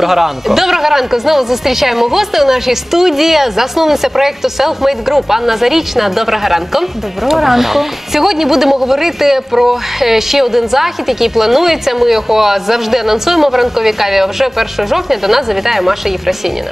Доброго ранку. Доброго ранку. Знову зустрічаємо гостя у нашій студії. Засновниця проекту Self-Made Group Анна Зарічна. Доброго ранку. Доброго ранку. Сьогодні будемо говорити про е, ще один захід, який планується. Ми його завжди анонсуємо в ранковій каві. Вже 1 жовтня до нас завітає Маша Єфросініна.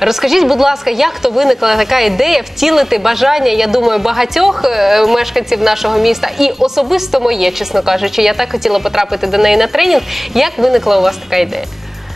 Розкажіть, будь ласка, як то виникла така ідея втілити бажання, я думаю, багатьох е, мешканців нашого міста і особисто моє, чесно кажучи. Я так хотіла потрапити до неї на тренінг. Як виникла у вас така ідея?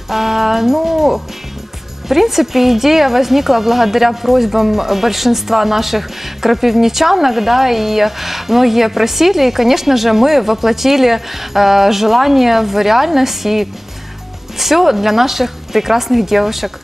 А, ну, в принципе, идея возникла благодаря просьбам большинства наших крапивничанок, да, и многие просили, и, конечно же, мы воплотили э, желание в реальность, и все для наших прекрасных девушек.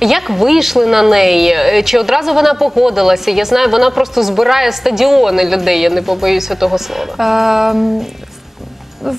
Як вийшли на неї? Е, Чи одразу вона погодилася? Я знаю, вона просто збирає стадіони людей. Я не побоюся того слова. Эм,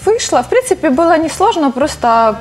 Вышла, в принципе, было несложно, просто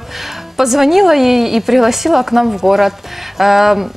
позвонила ей и пригласила к нам в город. Эм,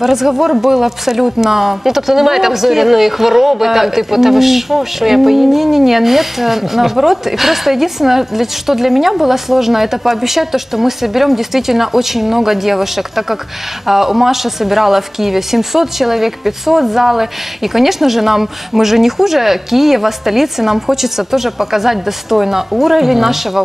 Разговор был абсолютно Ну тобто немає там легкий. зоряної хвороби, там Э, типу, та ви н- що, що я поїду? Не-не-не, нет, э, наоборот. И просто единственное, для- что для меня было сложно, это пообещать то, что мы соберем действительно очень много девушек, так как э, у Маши собирала в Киеве 700 человек, 500 залы. И, конечно же, нам, мы же не хуже Киева, столицы, нам хочется тоже показать достойно уровень нашего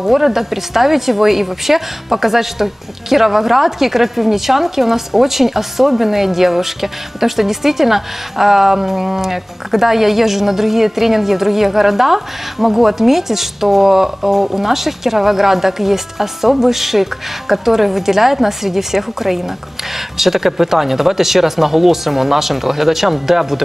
города, представить его и вообще показать, что кировоградки, крапивничанки у нас очень особенные девушки. Потому что действительно, эм, когда я езжу на другие тренинги в другие города, могу отметить, что э, у наших кировоградок есть особый шик, который выделяет нас среди всех украинок. Ще таке питання. Давайте ще раз наголосимо нашим телеглядачам, де буде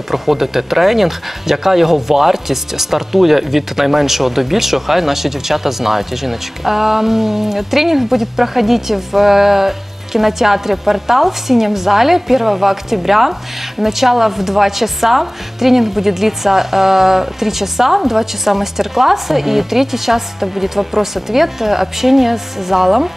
проходити тренінг, яка його вартість стартує від найменшого до більшого. Хай наші дівчата знають і жіночки. Эм, Тренинг будет проходить в э, кинотеатре «Портал» в синем зале 1 октября. Начало в 2 часа. Тренинг будет длиться э, 3 часа, 2 часа мастер-класса и третий час это будет вопрос-ответ, э, общение с залом.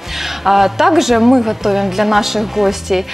А, Также мы готовим для наших гостей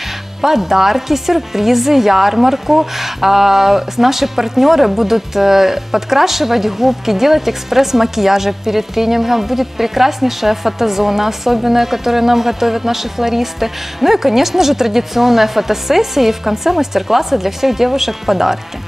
подарки, сюрпризы, ярмарку. А, с- Наши партнеры будут э, подкрашивать губки, делать экспресс-макияжи перед тренингом. Будет прекраснейшая фотозона особенная, которую нам готовят наши флористы. Ну и, конечно же, традиционная фотосессия и в конце мастер-класса для всех девушек подарки.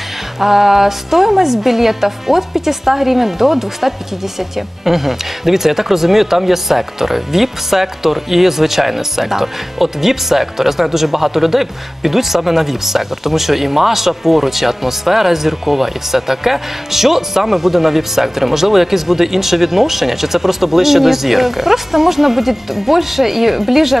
А, Стоимость билетов от 500 гривен до 250. Угу. Дивіться, я так розумію, там є сектори: ВІП-сектор і звичайний сектор. Да. От ВІП-сектор, я знаю, дуже багато людей підуть саме на ВІП-сектор, тому що і Маша поруч, і атмосфера зіркова, і все таке. Що саме буде на ВІП-секторі? Можливо, якесь буде інше відношення, чи це просто ближче до Нет, зірки? э, Просто можно будет больше и ближе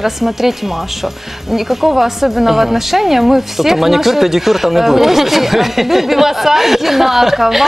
рассмотреть Машу. Никакого особенного отношения. Мы всех Тобто манікюр, наших, педикюр там не э, буде. гостей любим одинаково.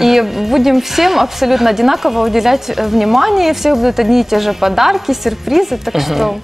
И будем всем абсолютно одинаково уделять э, внимание. У всех будут одни и те же подарки, сюрпризы. Так что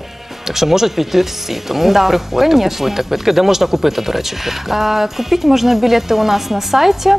так що можуть піти всі, тому Да, приходьте, конечно. купуйте квитки. Де можна купити, до речі, квитки? а, купить можно билеты у нас на сайте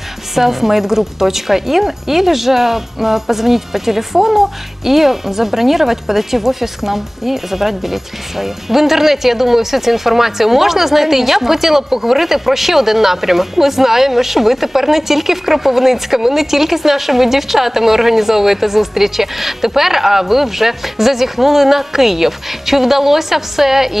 selfmadegroup.in или же э, позвонить по телефону и забронировать, подойти в офис к нам и забрать билетики свои. В інтернеті, я думаю, всю цю інформацію можна знайти. Я б хотіла поговорити про ще один напрямок. Ми знаємо, що ви тепер не тільки в Кропивницькому, не тільки з нашими дівчатами організовуєте зустрічі. Тепер а, ви вже зазіхнули на Київ. Чи вдалося все і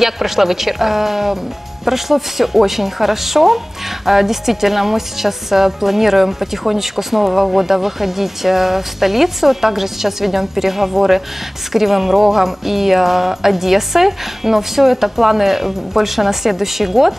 як пройшла вечірка? Э, Прошло все очень хорошо. Э, Действительно, мы сейчас э, планируем потихонечку с Нового года выходить э, в столицу. Также сейчас ведем переговоры с Кривым Рогом и э, Одессой. Но все это планы больше на следующий год.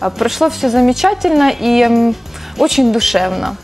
Э, Прошло все замечательно и м, очень душевно.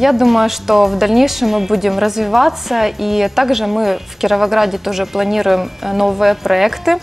Я думаю, что в дальнейшем мы будем развиваться, и также мы в Кировограде тоже планируем э, новые проекты.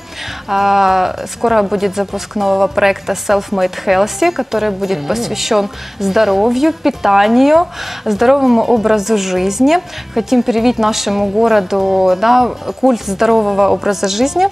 А, Скоро будет запуск нового проекта Self-Made Healthy, который будет посвящен здоровью, питанию, здоровому образу жизни. Хотим привить нашему городу да, культ здорового образа жизни.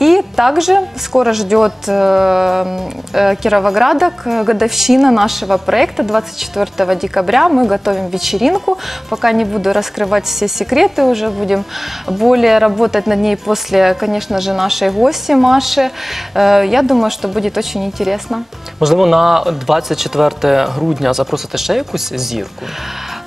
И также скоро ждет э, э, Кировоградок годовщина нашего проекта 24 декабря. Мы готовим вечеринку. Пока не буду раскрывать все секреты, уже будем более работать над ней после, конечно же, нашей гости Маши. Э, Я думаю, что будет очень интересно. Можливо, на 24 грудня запросити ще якусь зірку.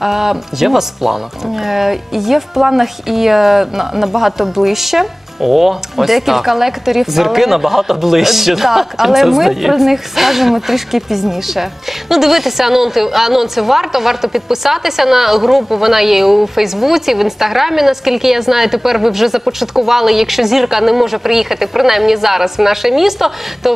А, Є у вас в планах? таке? Е, Є в планах і е, на- набагато ближче. О, ось Декілька так. лекторів. Зірки але- набагато ближче. Так, але це ми здається. про них скажемо трішки пізніше. Ну, дивитися анонси, анонси варто. Варто підписатися на групу. Вона є у Фейсбуці, в інстаграмі. Наскільки я знаю, тепер ви вже започаткували. Якщо зірка не може приїхати, принаймні зараз в наше місто, то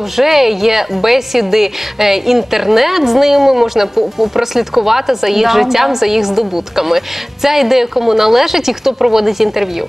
вже є бесіди е, інтернет з ними. Можна прослідкувати за їх Да, життям, да. за їх здобутками. Ця ідея кому належить і хто проводить інтерв'ю?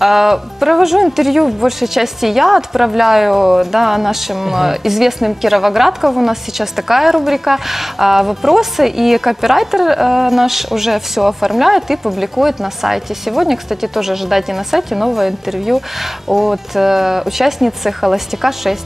Э, Провожу интервью в большей части я, отправляю да, нашим э, известным Кировоградкам. У нас сейчас такая рубрика э, «Вопросы», и копирайтер э, наш уже все оформляет и публикует на сайте. Сегодня, кстати, тоже ожидайте на сайте новое интервью от э, участницы «Холостяка 6».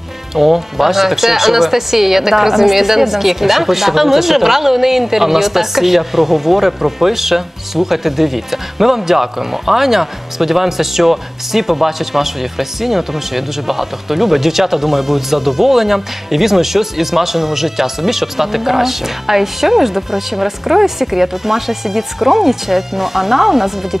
О, бачите, так що це якщо ви- Анастасія, я так Да, розумію, Анастасія Донських. Донських. Да? Якщо хочете А ми вже брали у неї інтерв'ю. Так. Анастасія проговорить, пропише. Слухайте, дивіться. Ми вам дякуємо, Аня. Сподіваємося, що всі побачать Машу Єфросініну, тому що є дуже багато хто любить. Дівчата, думаю, будуть з задоволенням і візьмуть щось із Машиного життя собі, щоб стати Да. кращими. А еще, между прочим, раскрою секрет. Вот Маша сидит скромничает, но она у нас будет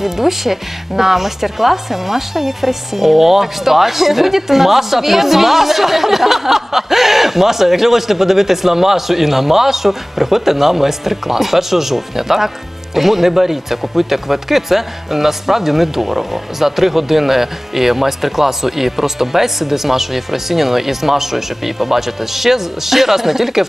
ведущей на мастер-классы Маша Ефросинина. О, так что бачите? будет у нас Маша две плюс. Маша. Маша, якщо хочете подивитись на Машу і на Машу, приходьте на майстер-клас 1 жовтня, так? Так. Тому не боріться, купуйте квитки. Це насправді недорого. За три години і майстер-класу, і просто бесіди з Машою Єфросініною і з Машою, щоб її побачити ще, ще раз, не тільки в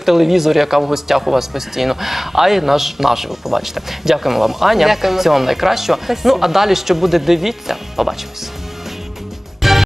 телевізорі, яка в гостях у вас постійно, а й наш наживо побачите. Дякуємо вам, Аня. Дякуємо. Всього вам найкращого. Спасибо. Ну а далі, що буде, дивіться, побачимось.